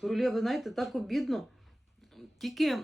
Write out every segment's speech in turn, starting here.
Королєва, ви знаєте, так обідно. Тільки е,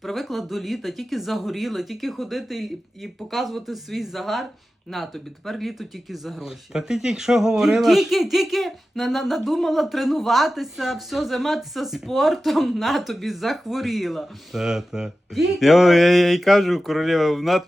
привикла до літа, тільки загоріла, тільки ходити і, показувати свій загар. На тобі, тепер літо тільки за гроші. Та ти тільки що говорила. Тільки, тільки на, на, надумала тренуватися, все, займатися спортом, на тобі захворіла. Та, та. Тільки Я, я, я їй кажу, королева, вона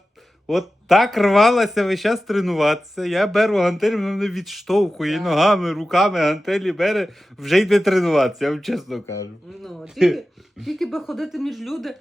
от так рвалася весь час тренуватися. Я беру гантель, вона мене відштовхує Так. ногами, руками гантелі бере, вже йде тренуватися, я вам чесно кажу. Ну, тільки, тільки би ходити між люди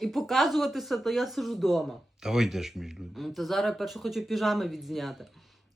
і показуватися, то я сижу вдома. Та вийдеш між людьми. Ну, То зараз перше хочу піжами відзняти.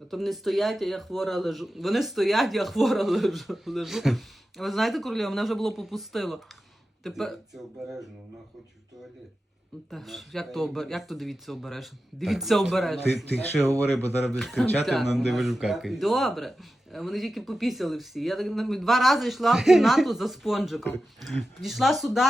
А то вони стоять, а я хвора лежу. Вони стоять, я хвора лежу. лежу. А Ви знаєте, королева, мене вже було попустило. Тепер. Дивіться обережно, вона хоче в туалет. Та, ж, як, то, обер- як то дивіться обережно? Дивіться обережно. Ти, ти ще говори, бо зараз будеш кричати, Так. вона не дивиш какає. Добре. Е, Вони тільки попісяли всі. Я так на- два рази йшла в кімнату за спонжиком. Підійшла сюди,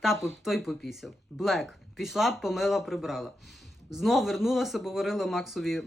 та по- той попісяв. Блек. Пішла, помила, прибрала. Знов вернулася, бо варила Максові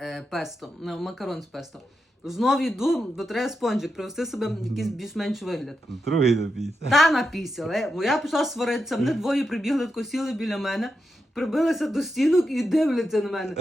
е, песто, ну, макарон з песто. Знов йду, бо треба спонжик, привести себе якийсь більш-менш вигляд. Другий напійся. Та напісяли. Бо я пішла сваритися, вони двоє прибігли, тако сіли біля мене, прибилися до стінок і дивляться на мене.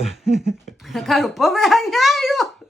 Я кажу, повиганяй!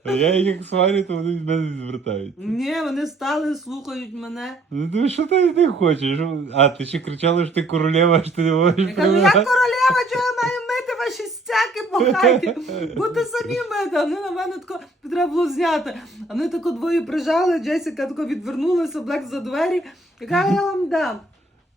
А я їх як сварю, то вони від мене не звертаються. Ні, вони стали, слухають мене. Ну ти що ти не хочеш? А, ти ще кричала, що ти королева, що ти не можеш Я кажу, я королева, чого я маю ваші стяки погайки, бо ти самі мене, А вони на мене тако треба було зняти. А вони тако двоє прижали, Джесіка тако відвернулася, Блек за двері. Яка я вам дам?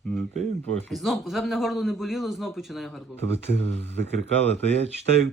Ну ти їм пофіг. знов вже мене горло не боліло, знов починає горло. Тобто ти викрикала, то я читаю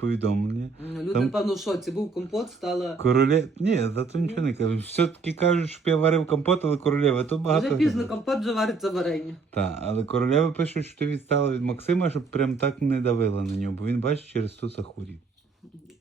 повідомлення. Ну, Люди, Там- певно, в шоці. Був компот, стала. Короле... Ні, зато нічого не кажу. Все-таки кажуть, щоб я варив компот, але королева, то багато. Вже пізно компот вже вариться варення. Так, але королева пише, що ти відстала від Максима, щоб прям так не давила на нього, бо він бачить через то захворів.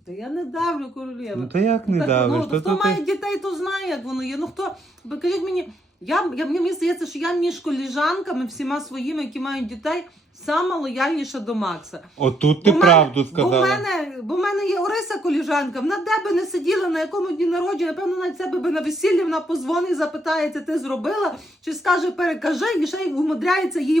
Та я не давлю королева. Ну то як не Так, давиш? ну, то, хто то, має ти... дітей, то знає, як воно є. Ну хто, ви кажіть мені, я, я, мені здається, що я між коліжанками, всіма своїми, які мають дітей, сама лояльніша до Макса. Отут ти Бо правду мене- сказала. Бо в мене, бо в мене є Ориса коліжанка, вона де би не сиділа, на якому дні народження, напевно, навіть себе би на весіллі вона позвонить, запитається, ти зробила, чи скаже, перекажи, і ще й умудряється її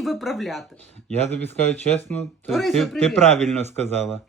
виправляти. Я тобі скажу чесно, то Орися, ти, ти правильно сказала,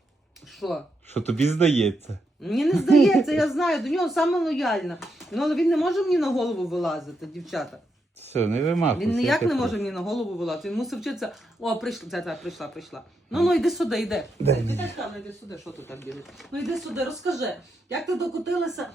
Що? що тобі здається. Мені не здається, я знаю, до нього саме лояльна. Ну, але він не може мені на голову вилазити, дівчата. Все, не вимахуйся. Він ніяк не може мені на голову вилазити. Він мусив вчитися. О, прийшла, це, це, прийшла, прийшла. Ну, ну, йди сюди, йди. Ти теж там, йди сюди, що тут так білить? Ну, йди сюди, розкажи, як ти докотилася,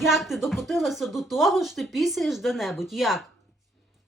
як ти докотилася до того, що ти пісяєш де-небудь? Як?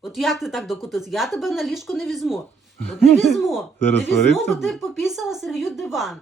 От як ти так докотилася? Я тебе на ліжко не візьму. От не візьму. Не візьму, бо ти попісала Сергію диван.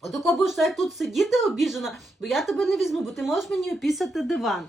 От тако будеш так тут сидіти обіжена, бо я тебе не візьму, бо ти можеш мені опісати диван.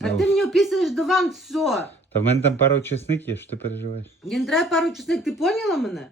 А Ну. ти мені опісаєш диван, все. Та в мене там пара учасників, що ти переживаєш. Не треба пару чесник, ти поняла мене?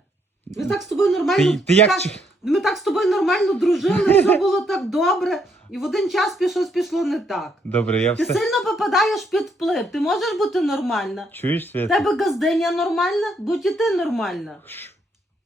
Ми так з тобою нормально. Ти, ти як так, чи- Ми так з тобою нормально дружили, все було так добре. І в один час пішло, пішло не так. Добре, я Ти все. сильно попадаєш під вплив. Ти можеш бути нормальна. Чуєш В тебе газдиня нормальна, будь і ти нормальна.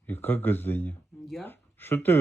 Яка газиня? Я? Що ти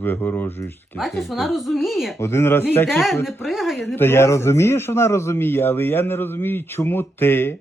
вигорожуєш таке? Бачиш, вона розуміє. Один раз Не йде, по- не пригає, не Та я розумію, що вона розуміє, але я не розумію, чому ти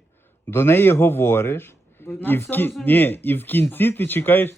до неї говориш, Бо вона і в, все кі... розуміє. Ні, і в кінці ти чекаєш.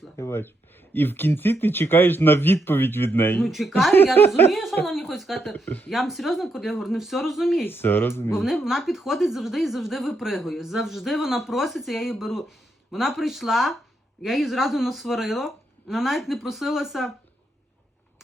І в кінці ти чекаєш на відповідь від неї. Ну чекаю, я розумію, що вона мені хоче сказати. Я вам серйозно кажу, я говорю, не все розуміють. Все Бо вони, вона підходить завжди і завжди випригує. Завжди вона проситься, я її беру. Вона прийшла, я її зразу насварила. Вона навіть не просилася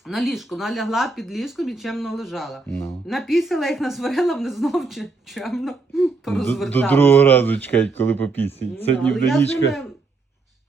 на ліжко. Вона лягла під ліжком і чемно лежала. Ну. Напісила їх насварила, вони знов чи- чемно До, порозвертали. до другого разу чекають, коли попісять. Ну, Сьогодні але в я з ними,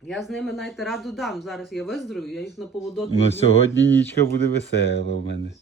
я з ними навіть раду дам. Зараз я виздоровлю, я їх на поводок. Ну візьму. сьогодні нічка буде весела в мене.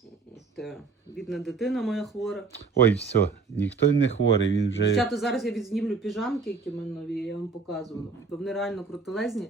Те, Бідна дитина моя хвора. Ой, все, ніхто не хворий, він вже. Дівчата, зараз я відзнімлю піжамки, які в мене нові, я вам показувала. Бо вони реально крутелезні.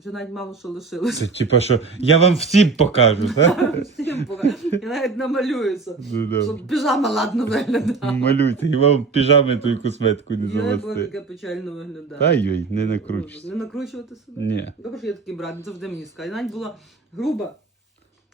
Вже навіть мало що лишилося. Це типа що, я вам всім покажу, так? Всім пове- Я навіть намалююся, Ну, да. щоб піжама ладно виглядала. Малюйте, і вам піжами ту косметику не Я завести. таке печально виглядає. Та йой, не накручуйся. Не накручувати себе. Ні. Добре, що я такий брат, він завжди мені скаже. Навіть була груба.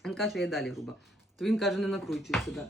Він каже, я далі груба. То він каже, не накручуй себе.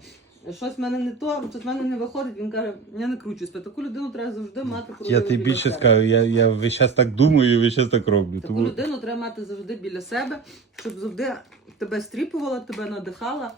Щось в мене не то, щось в мене не виходить, він каже, я не кручусь. Таку людину треба завжди мати Я тобі біля більше себе. скажу, я, я весь час так думаю і весь час так роблю. Таку Тому... людину треба мати завжди біля себе, щоб завжди тебе стріпувала, тебе надихала.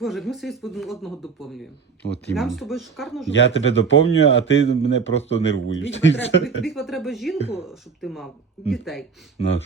Боже, як ми собі один одного доповнюємо. От Нам з тобою шикарно жити. Я тебе доповнюю, а ти мене просто нервуєш. Тобі треба, тобі, жінку, щоб ти мав, дітей. Наш.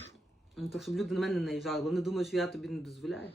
Ну, то, щоб люди на мене не наїжджали. Вони думають, що я тобі не дозволяю.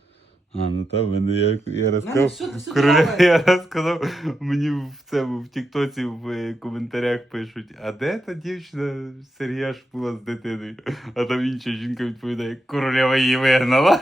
А, ну там мене я, я Мене розказав. що ти все Королева, я розказав, мені в цьому в Тіктоці в е, коментарях пишуть, а де та дівчина Сергія ж була з дитиною? А там інша жінка відповідає, королева її вигнала.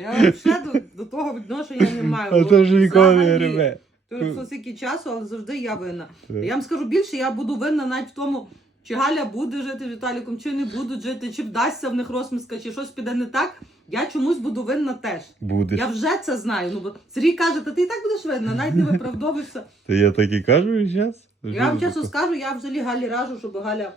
Я взагалі до, до того відношення не маю. А бо то вже ніколи не взагалі. То пройшло стільки часу, але завжди я винна. Так. Я вам скажу більше, я буду винна навіть в тому, чи Галя буде жити з Віталіком, чи не будуть жити, чи вдасться в них розміска, чи щось піде не так. Я чомусь буду винна теж. Будеш. Я вже це знаю. Ну бо Сергій каже, та ти і так будеш винна, навіть не виправдовуєшся. Та я так і кажу зараз. Я вам чесно скажу, я взагалі Галі раджу, щоб Галя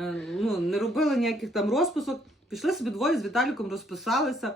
е, ну, не робила ніяких там розписок. Пішли собі двоє з Віталіком, розписалися.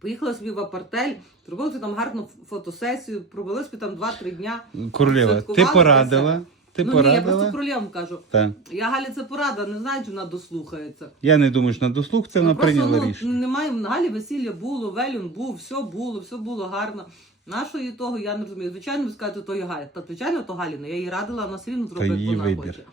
Поїхали собі в апартель, зробили собі там гарну фотосесію, пробули собі там 2-3 дня. Королева, ти порадила. Ти ну ні, я просто порадила. королям кажу. Так. Я Галі це порада, не знаю, чи вона дослухається. Я не думаю, що на дослух це вона Ну, прийняла ну, рішення. немає в Галі весілля було, Велюн був, все було, все було гарно. Нашої того я не розумію. Звичайно, ви скажете, то є Галя. Та звичайно, то Галіна. Я їй радила, вона все рівно зробить, як вона вибір. хоче.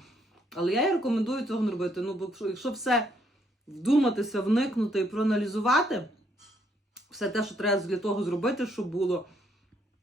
Але я їй рекомендую цього не робити. Ну, бо якщо- якщо все вдуматися, вникнути і проаналізувати, все те, що треба для того зробити, щоб було.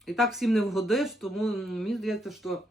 І так всім не вгодиш, тому мені здається, що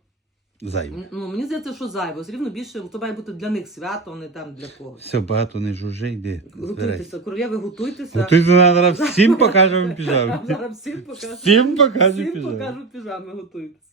Зайве. ну мені здається, що зайво. Все рівно більше то має бути для них свято, а не там для когось. Все, багато не жужжи, йди. Готуйтеся, королеви, готуйтеся. Готуйтеся, зараз всім покажемо піжами. Зараз всім покажу. Всім покажу Всім піжаму. покажу піжами, готуйтеся.